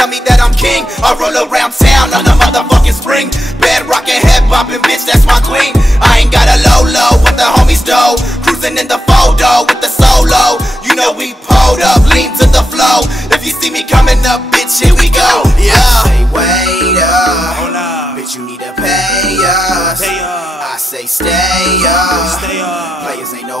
Tell me that I'm king. I roll around town on a motherfucking spring. Bad rockin', head bopping, bitch, that's my queen. I ain't got a low low, what the homies do. Cruising in the photo with the solo. You know we pulled up, lean to the flow. If you see me coming up, bitch, here we go. Yeah. Say wait up, Hold up. bitch, you need to pay us. Pay up. I say stay up. Stay up. Players ain't no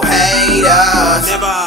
haters. Never.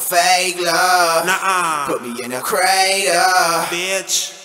Fake love. Nuh-uh. Put me in a crater. Bitch.